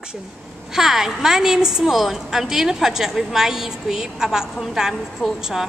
Action. Hi, my name is Simone. I'm doing a project with my youth group about come dine with culture.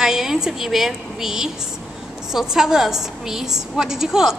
I am interviewing Reese. So tell us, Reese, what did you cook?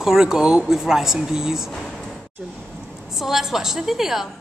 Curry goat with rice and peas. So let's watch the video.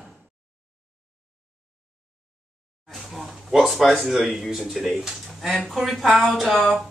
What spices are you using today? um, curry powder,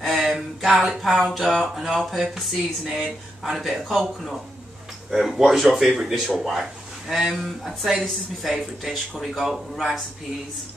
um, garlic powder, an all-purpose seasoning, and a bit of coconut. Um, what is your favourite dish or why? Um, I'd say this is my favourite dish, curry goat with rice and peas.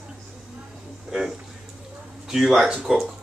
Um, do you like to cook?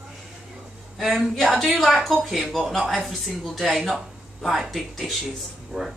Um, yeah, I do like cooking, but not every single day, not like big dishes. Right.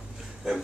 Um,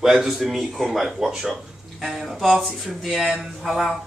where does the meat come? Like what shop? Um, I bought it from the um, halal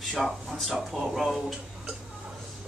shop on Stockport Road.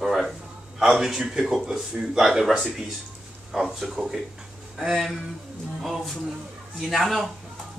All right. How did you pick up the food, like the recipes, how to cook it? Um, all from your nana,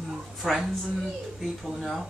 and friends and people you know.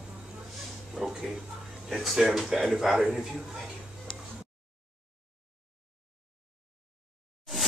Okay. that's um, the end of our interview. Thank you.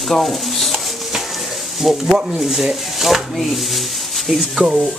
Goats. What, what meat is it? Goat meat. It's goat.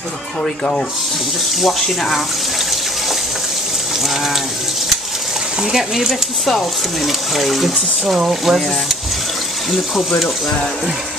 for the curry goat. I'm just washing it out. Right. Can you get me a bit of salt a minute, please? It's a salt. Where's yeah. In the cupboard up there.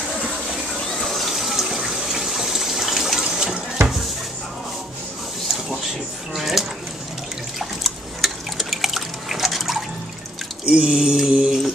E-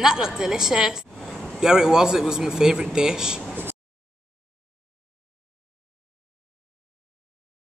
Mmm, that looked delicious. Yeah, it was. It was my favourite dish.